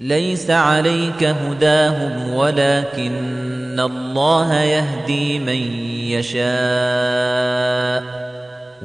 ليس عليك هداهم ولكن الله يهدي من يشاء.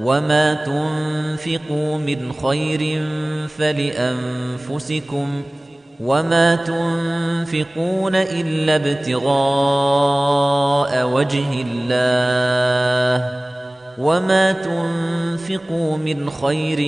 وما تنفقوا من خير فلأنفسكم وما تنفقون إلا ابتغاء وجه الله. وما تنفقوا من خير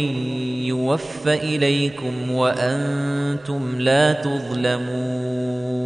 يوفى إليكم وأنتم لا تظلمون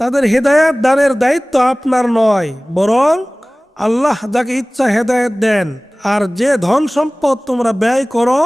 তাদের হেদায়েত দানের দায়িত্ব আপনার নয় বরং আল্লাহ যাকে ইচ্ছা হেদায়েত দেন আর যে ধন সম্পদ তোমরা ব্যয় করো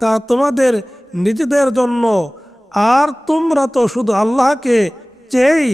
তা তোমাদের নিজেদের জন্য আর তোমরা তো শুধু আল্লাহকে চেয়েই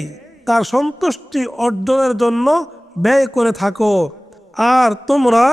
তার সন্তুষ্টি অর্জনের জন্য ব্যয় করে থাকো আর তোমরা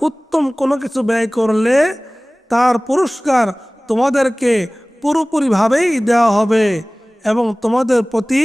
উত্তম কোনো কিছু ব্যয় করলে তার পুরস্কার তোমাদেরকে পুরোপুরিভাবেই দেওয়া হবে এবং তোমাদের প্রতি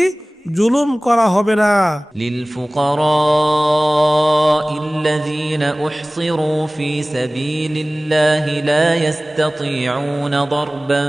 জুলুম করা হবে না للفقراء الذين أحصروا في سبيل الله لا يستطيعون ضربا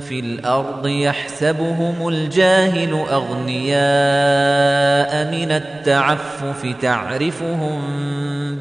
في الأرض يحسبهم الجاهل أغنياء من التعفف تعرفهم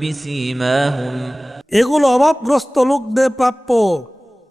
بسيماهم এগুলো অভাবগ্রস্ত লোকদের প্রাপ্য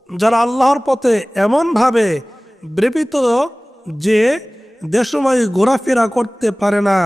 যারা আল্লাহর পথে এমনভাবে ব্রেপিত যে দেশময় ঘোরাফেরা করতে পারে না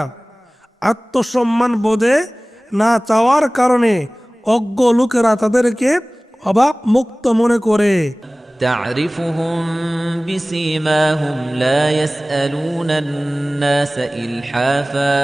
আত্মসম্মান বোধে না চাওয়ার কারণে অজ্ঞ লোকেরা তাদেরকে অভাব মুক্ত মনে করে تعرفهم بسيماهم لا يسألون الناس إلحافا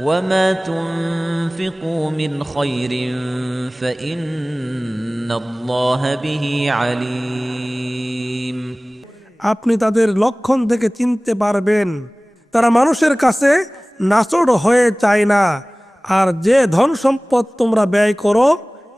وما تنفقوا من خير فإن الله به عليم আপনি তাদের লক্ষণ থেকে চিনতে পারবেন। তারা মানুষের কাছে নাচড় হয়ে চায় না। আর যে ধন সম্পদ তোমরা ব্যয় করো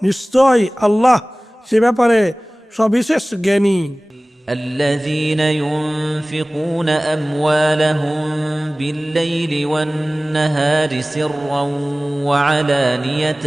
নিশ্চয় আল্লাহ সে ব্যাপারে সবিশেষ জ্ঞানী। الذين ينفقون أموالهم بالليل والنهار سرا وعلانية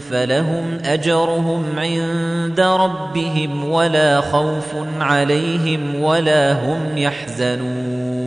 فلهم أجرهم عند ربهم ولا خوف عليهم ولا هم يحزنون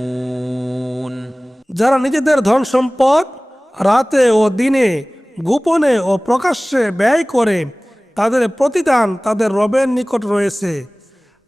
যারা নিজেদের ধন সম্পদ রাতে ও দিনে গোপনে ও প্রকাশ্যে ব্যয় করে তাদের প্রতিদান তাদের রবের নিকট রয়েছে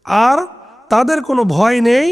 আর তাদের কোনো ভয় নেই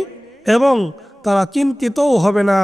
এবং তারা চিন্তিতও হবে না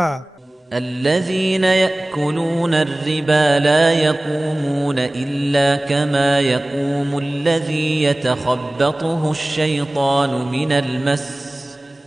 الذين يأكلون الربا لا يقومون إلا كما يقوم الذي يتخبطه الشيطان من المس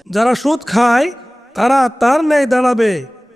যারা সুদ খায় তারা তার ন্যায় দাঁড়াবে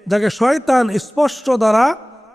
যাকে শয়তান স্পষ্ট দ্বারা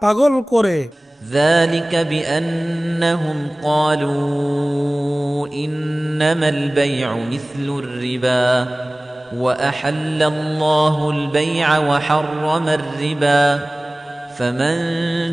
পাগল করে ذلك بأنهم قالوا إنما البيع مثل الربا وأحل الله البيع وحرم الربا فمن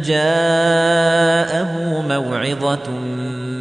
جاءه موعظة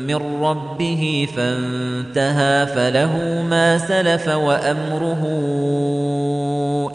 من ربه فانتهى فله ما سلف وأمره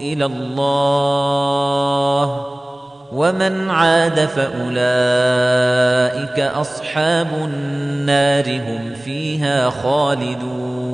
إلى الله ومن عاد فأولئك أصحاب النار هم فيها خالدون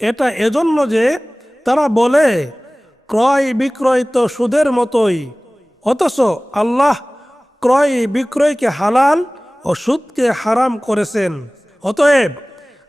এটা এজন্য যে তারা বলে ক্রয় বিক্রয় তো সুদের মতোই অথচ আল্লাহ ক্রয় বিক্রয়কে হালাল ও সুদকে হারাম করেছেন অতএব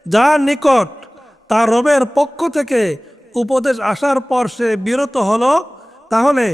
যার নিকট তার রবের পক্ষ থেকে উপদেশ আসার পর সে বিরত হলো তাহলে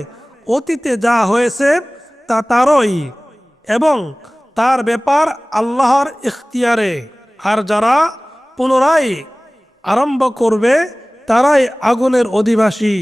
অতীতে যা হয়েছে তা তারই এবং তার ব্যাপার আল্লাহর ইখতিয়ারে আর যারা পুনরায় আরম্ভ করবে তারাই আগুনের অধিবাসী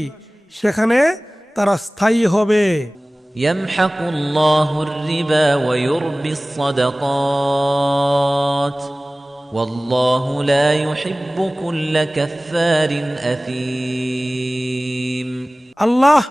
সেখানে তারা স্থায়ী হবে يمحق الله الربا ويربي الصدقات والله لا يحب كل كفار أثيم আল্লাহ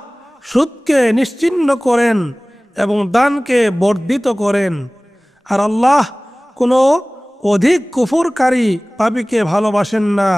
সুদকে নিশ্চিহ্ন করেন এবং দানকে বর্ধিত করেন আর আল্লাহ কোনো অধিক কুফুরকারী পাপিকে ভালোবাসেন না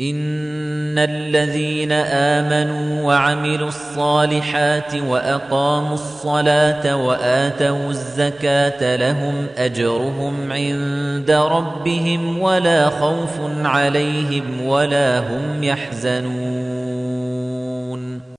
إن الذين آمنوا وعملوا الصالحات وأقاموا الصلاة وآتوا الزكاة لهم أجرهم عند ربهم ولا خوف عليهم ولا هم يحزنون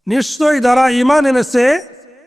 নিশ্চয়ই যারা ইমান এনেছে,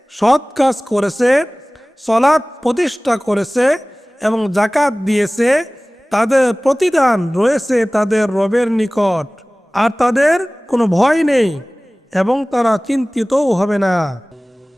সৎ কাজ করেছে, সলাৎ প্রতিষ্ঠা করেছে এবং জাকাত দিয়েছে, তাদের প্রতিদান রয়েছে তাদের রবের নিকট। আর তাদের কোনো ভয় নেই এবং তারা চিন্তিতও হবে না।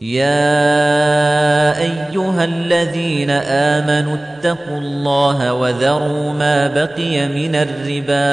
يا أيها الذين آمنوا اتقوا الله وذروا ما بقي من الربا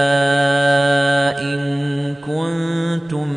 إن كنتم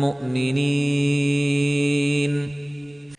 مؤمنين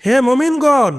হে মুমিনগণ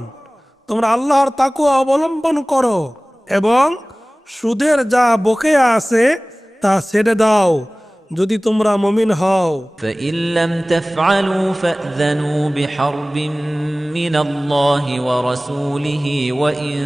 তোমরা আল্লাহর তাকু অবলম্বন করো এবং সুদের যা বকেয়া আছে তা ছেড়ে দাও যদি তোমরা মমিন হও فإن لم تفعلوا فأذنوا بحرب من الله ورسوله وإن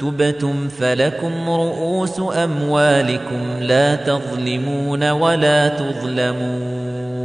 تبتم فلكم رؤوس أموالكم لا تظلمون ولا تظلمون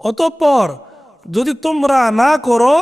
অতঃপর যদি তোমরা না করো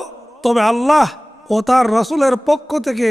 তবে আল্লাহ ও তার রসুলের পক্ষ থেকে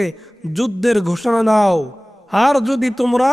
যুদ্ধের ঘোষণা নাও আর যদি তোমরা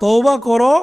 তওবা করো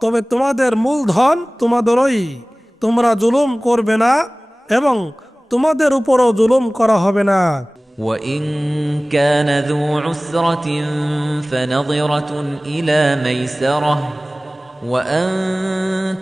তবে তোমাদের মূলধন তোমাদেরই তোমরা জুলুম করবে না এবং তোমাদের উপরও জুলুম করা হবে না وإن كان ذو عسرة فنظرة إلى ميسرة وأن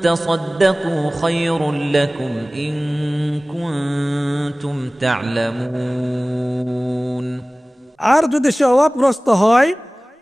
تصدقوا خير لكم إن كنتم تعلمون আর যদি সে অভাবগ্রস্ত হয়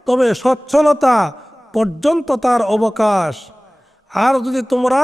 তবে সচ্ছলতা পর্যন্ত তার অবকাশ আর যদি তোমরা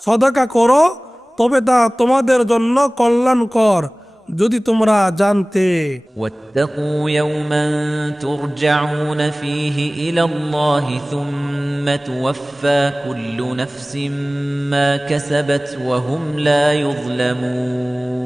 সদাকা করো তবে তা তোমাদের জন্য কল্যাণকর যদি তোমরা জানতে واتقوا يوما ترجعون فيه إلى الله ثم توفى كل نفس ما كسبت وهم لا يظلمون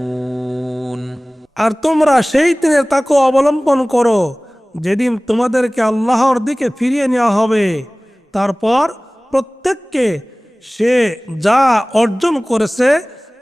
আর তোমরা সেই দিনের তাকে অবলম্বন করো যেদিন তোমাদেরকে আল্লাহর দিকে ফিরিয়ে নেওয়া হবে, তারপর প্রত্যেককে সে যা অর্জন করেছে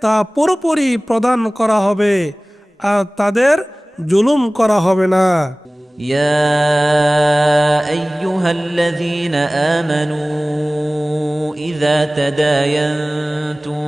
তা পুরোপুরি প্রদান করা হবে আর তাদের জুলুম করা হবে না। يا أيها الذين آمنوا إذا تداينتم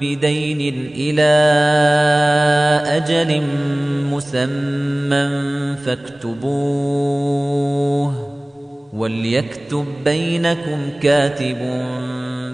بدين إلى أجل مسمى فاكتبوه وليكتب بينكم كاتب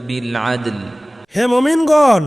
بالعدل হে মমিনগণ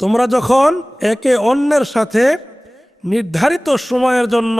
তোমরা যখন একে অন্যের সাথে নির্ধারিত সময়ের জন্য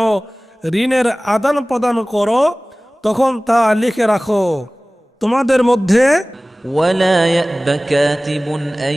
ঋণের আদান প্রদান করো তখন তা লিখে রাখো তোমাদের মধ্যে ولا يأب كاتب أن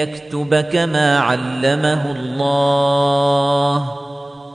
يكتب كما علمه الله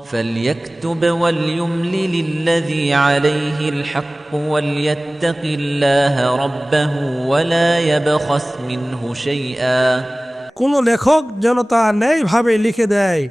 فليكتب وليملل الذي عليه الحق وليتق الله ربه ولا يبخس منه شيئا কোনো লেখক যেন তা ন্যায়ভাবে লিখে দেয়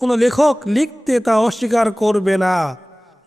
কোনো লেখক লিখতে তা অস্বীকার করবে না।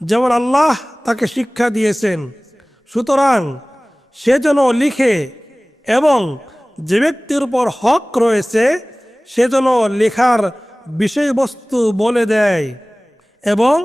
যেমন আল্লাহ তাকে শিক্ষা দিয়েছেন, সুতরাং সে যেন লিখে এবং যে ব্যক্তির উপর হক রয়েছে, সে যেন লেখার বিষয়বস্তু বলে দেয় এবং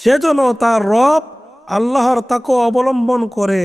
সে যেন তার রব আল্লাহর তাকে অবলম্বন করে।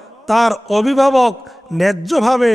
তার অভিভাবক ন্যায্যভাবে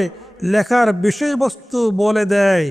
লেখার বিষয়বস্তু বলে দেয়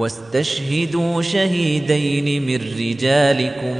واستشهدوا شهيدين من رجالكم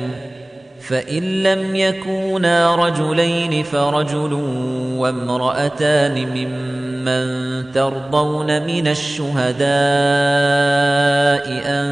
فإن لم يكونا رجلين فرجل وامرأتان ممن ترضون من الشهداء أن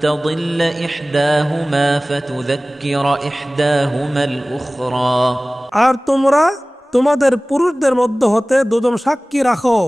تضل إحداهما فتذكر إحداهما الأخرى আর তোমরা তোমাদের পুরুষদের মধ্য হতে দুজন সাক্ষী রাখো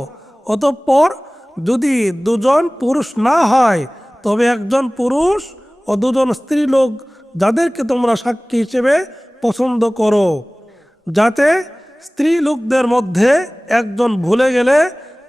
অতঃপর যদি দুজন পুরুষ না হয় তবে একজন পুরুষ ও দুজন স্ত্রী লোক যাদেরকে তোমরা সাক্ষী হিসেবে পছন্দ করো যাতে স্ত্রী লোকদের মধ্যে একজন ভুলে গেলে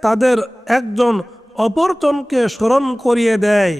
তাদের একজন অপরজনকে স্মরণ করিয়ে দেয়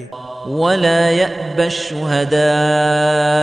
ولا يأبى الشهداء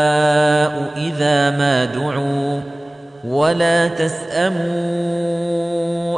ولا تسأموا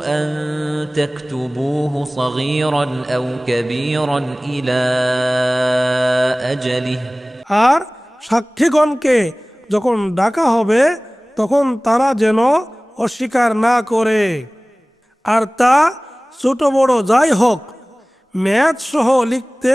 أن تكتبوه صغيرا أو كبيرا إلى أجله আর সাক্ষীগণকে যখন ডাকা হবে তখন তারা যেন অস্বীকার না করে আর তা ছোট বড় যাই হোক ম্যাচ সহ লিখতে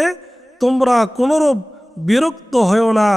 তোমরা কোনরূপ বিরক্ত হও না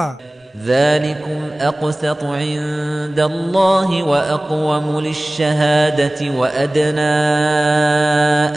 ذلكم أقسط عند الله وأقوم للشهادة وأدنى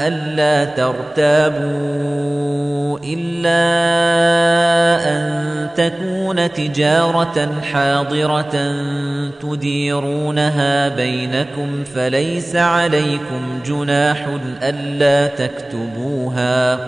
ألا ترتابوا إلا أن تكون تجارة حاضرة تديرونها بينكم فليس عليكم جناح ألا تكتبوها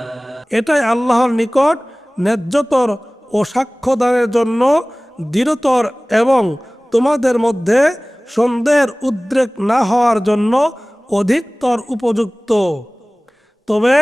এটাই আল্লাহর নিকট ন্যায্যতর ও সাক্ষ্যদানের জন্য দৃঢ়তর এবং তোমাদের মধ্যে সন্দেহের উদ্রেক না হওয়ার জন্য অধিকতর উপযুক্ত তবে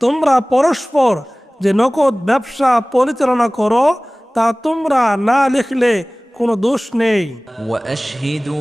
তোমরা পরস্পর যে নগদ ব্যবসা পরিচালনা করো তা তোমরা না লিখলে কোনো দোষ নেই وأشهدوا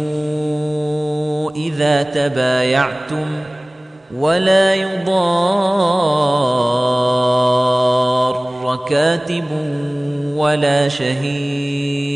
إذا تبايعتم ولا يضار كاتب ولا شهيد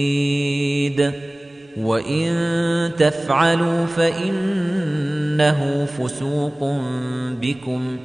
وإن تفعلوا فإنه فسوق بكم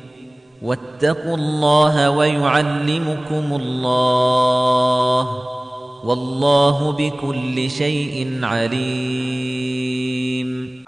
واتقوا الله ويعلمكم الله والله بكل شيء عليم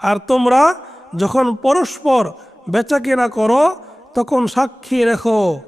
আর তোমরা যখন পরস্পর বেচা কেনা করো তখন সাক্ষী রেখো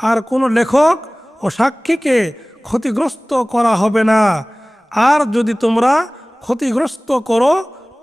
আর কোনো লেখক ও সাক্ষীকে ক্ষতিগ্রস্ত করা হবে না। আর যদি তোমরা ক্ষতিগ্রস্ত করো,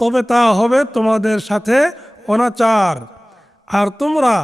তবে তা হবে তোমাদের সাথে অনাচার। আর তোমরা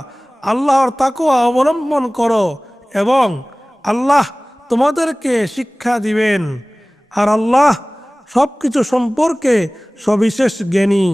আল্লাহর তাকুয়া অবলম্বন করো এবং আল্লাহ তোমাদেরকে শিক্ষা দিবেন। আর আল্লাহ সব কিছু সম্পর্কে সবিশেষ জ্ঞানী।